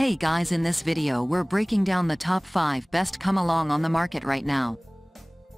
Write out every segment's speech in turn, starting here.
Hey guys in this video we're breaking down the top 5 best come along on the market right now.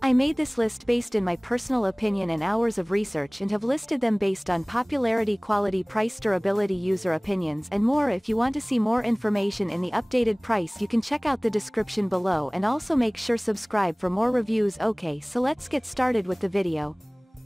I made this list based in my personal opinion and hours of research and have listed them based on popularity quality price durability user opinions and more if you want to see more information in the updated price you can check out the description below and also make sure subscribe for more reviews okay so let's get started with the video.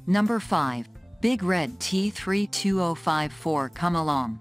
Number 5. Big Red T32054 Come Along.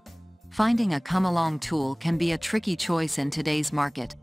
Finding a come along tool can be a tricky choice in today's market.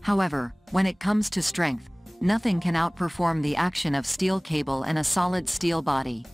However, when it comes to strength, nothing can outperform the action of steel cable and a solid steel body.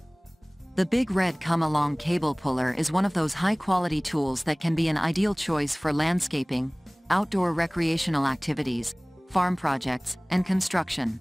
The Big Red Come Along Cable Puller is one of those high-quality tools that can be an ideal choice for landscaping, outdoor recreational activities, farm projects, and construction.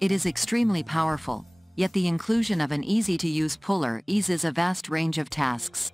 It is extremely powerful, yet the inclusion of an easy-to-use puller eases a vast range of tasks.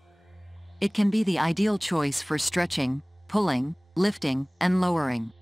It can be the ideal choice for stretching, pulling, lifting, and lowering.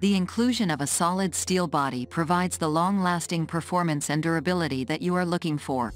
The inclusion of a solid steel body provides the long-lasting performance and durability that you are looking for.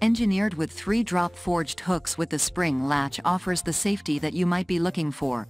Engineered with three drop forged hooks with the spring latch offers the safety that you might be looking for.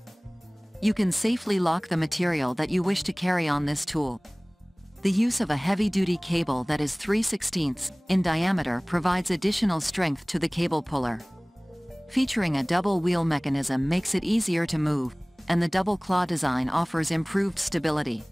You can safely lock the material that you wish to carry on this tool. The use of a heavy-duty cable that is 3 16 in diameter provides additional strength to the cable puller. Featuring a double wheel mechanism makes it easier to move, and the double claw design offers improved stability.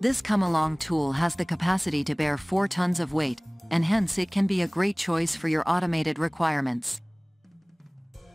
This come-along tool has the capacity to bear 4 tons of weight, and hence it can be a great choice for your automated requirements.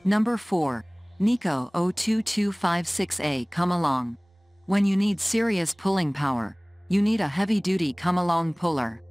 Number 4. NEIKO 02256A Come Along. When you need serious pulling power, you need a heavy-duty come-along puller.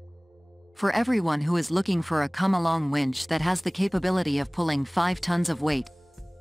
For everyone who is looking for a come-along winch that has the capability of pulling 5 tons of weight,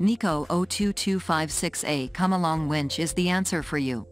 NEIKO 02256A come-along winch is the answer for you.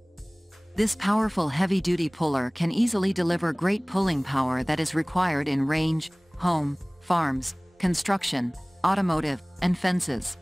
This powerful heavy-duty puller can easily deliver great pulling power that is required in range, home, farms, construction, automotive, and fences.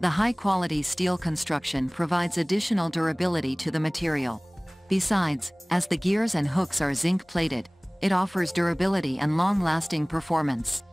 The high-quality steel construction provides additional durability to the material. Besides, as the gears and hooks are zinc-plated, it offers durability and long-lasting performance.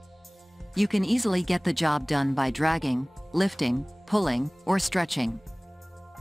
You can easily get the job done by dragging, lifting, pulling, or stretching.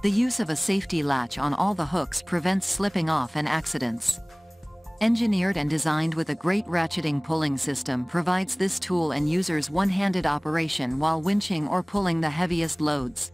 The use of a safety latch on all the hooks prevents slipping off and accidents. Engineered and designed with a great ratcheting pulling system provides this tool and users one-handed operation while winching or pulling the heaviest loads.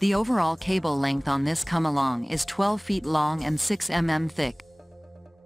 The overall cable length on this come along is 12 feet long and 6 mm thick.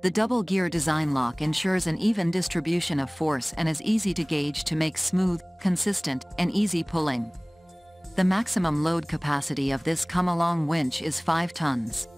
The double gear design lock ensures an even distribution of force and is easy to gauge to make smooth, consistent, and easy pulling. The maximum load capacity of this come-along winch is 5 tons.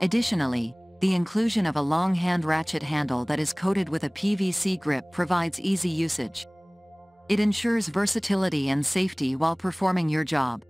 Additionally, the inclusion of a long hand ratchet handle that is coated with a PVC grip provides easy usage. It ensures versatility and safety while performing your job.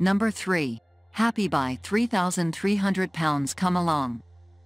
Number 3. Happybuy 3,300 pounds come along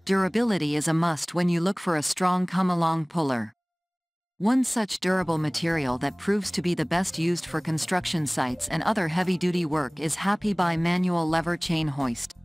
durability is a must when you look for a strong come-along puller. One such durable material that proves to be the best used for construction sites and other heavy-duty work is Happybuy Manual Lever Chain Hoist.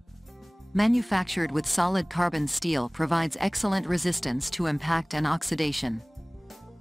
Manufactured with solid carbon steel provides excellent resistance to impact and oxidation.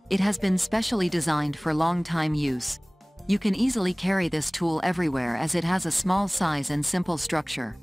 It has been specially designed for long-time use. You can easily carry this tool everywhere as it has a small size and simple structure.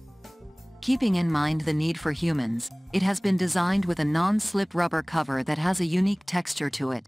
Keeping in mind the need for humans, it has been designed with a non-slip rubber cover that has a unique texture to it.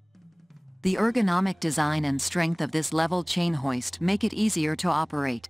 The ergonomic design and strength of this level chain hoist make it easier to operate.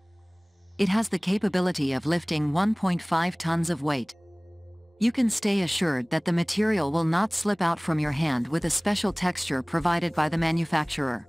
It has the capability of lifting 1.5 tons of weight. You can stay assured that the material will not slip out from your hand with a special texture provided by the manufacturer.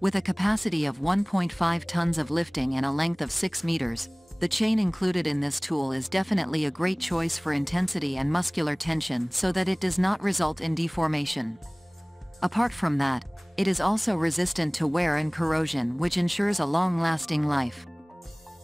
With a capacity of 1.5 tons of lifting and a length of 6 meters, the chain included in this tool is definitely a great choice for intensity and muscular tension so that it does not result in deformation. Apart from that, it is also resistant to wear and corrosion which ensures a long-lasting life.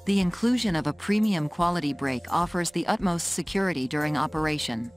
The inclusion of a premium quality brake offers the utmost security during operation.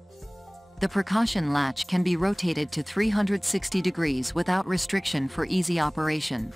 The precaution latch can be rotated to 360 degrees without restriction for easy operation.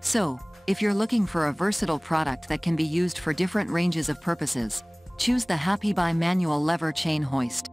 So, if you're looking for a versatile product that can be used for different ranges of purposes, choose the Happybuy manual lever chain hoist.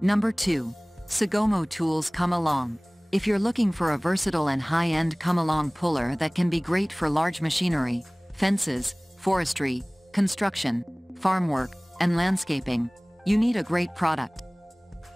Number 2. Segomo Tools Come Along. If you're looking for a versatile and high-end come-along puller that can be great for large machinery, fences, forestry, construction, farm work, and landscaping, you need a great product.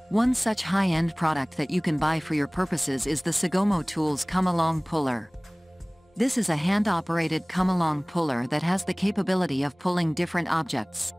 One such high-end product that you can buy for your purposes is the Segomo Tools Come Along Puller. This is a hand-operated come-along puller that has the capability of pulling different objects.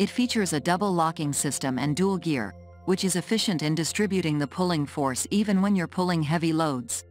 It features a double locking system and dual gear, which is efficient in distributing the pulling force even when you're pulling heavy loads.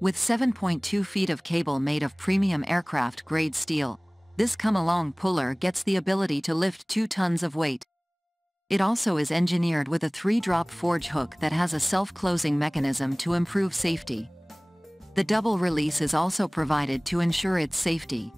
With 7.2 feet of cable made of premium aircraft-grade steel, this come-along puller gets the ability to lift 2 tons of weight. It also is engineered with a 3-drop forge hook that has a self-closing mechanism to improve safety. The double release is also provided to ensure its safety.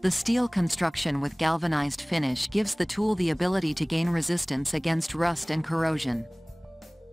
The steel construction with galvanized finish gives the tool the ability to gain resistance against rust and corrosion.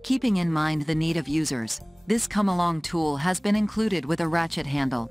Keeping in mind the need of users, this come-along tool has been included with a ratchet handle.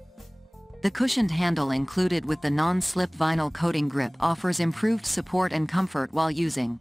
The cushioned handle included with the non-slip vinyl coating grip offers improved support and comfort while using.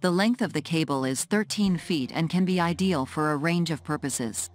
The length of the cable is 13 feet and can be ideal for a range of purposes.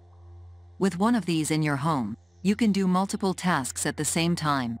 With one of these in your home, you can do multiple tasks at the same time.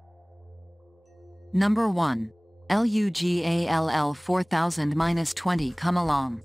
Number 1. LUGALL 4000-20 Come Along.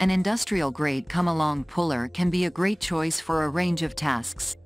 An industrial-grade come-along puller can be a great choice for a range of tasks.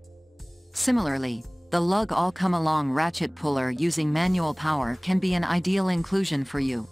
Similarly, the LUGALL come-along ratchet puller using manual power can be an ideal inclusion for you.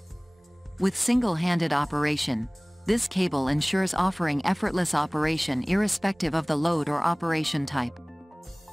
With single-handed operation, this cable ensures offering effortless operation irrespective of the load or operation type.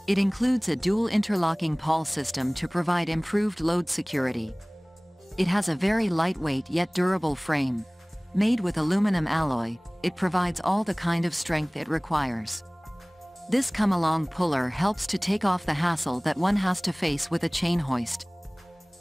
It includes a dual interlocking pawl system to provide improved load security. It has a very lightweight yet durable frame. Made with aluminum alloy, it provides all the kind of strength it requires. This come-along puller helps to take off the hassle that one has to face with a chain hoist.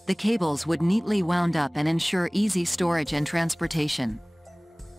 The cables would neatly wound up and ensure easy storage and transportation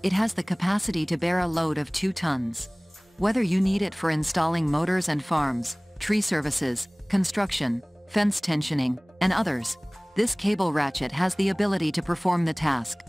it has the capacity to bear a load of 2 tons. Whether you need it for installing motors and farms, tree services, construction, fence tensioning, and others, this cable ratchet has the ability to perform the task.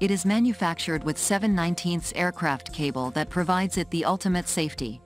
It is manufactured with 7 19 aircraft cable that provides it the ultimate safety.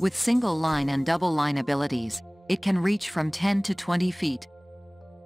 With single line and double line abilities, it can reach from 10 to 20 feet.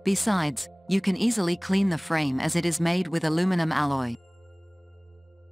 Besides, you can easily clean the frame as it is made with aluminum alloy.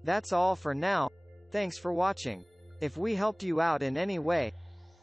That's all for now. Thanks for watching. If we helped you out in any way,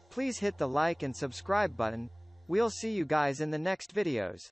please hit the like and subscribe button. We'll see you guys in the next videos.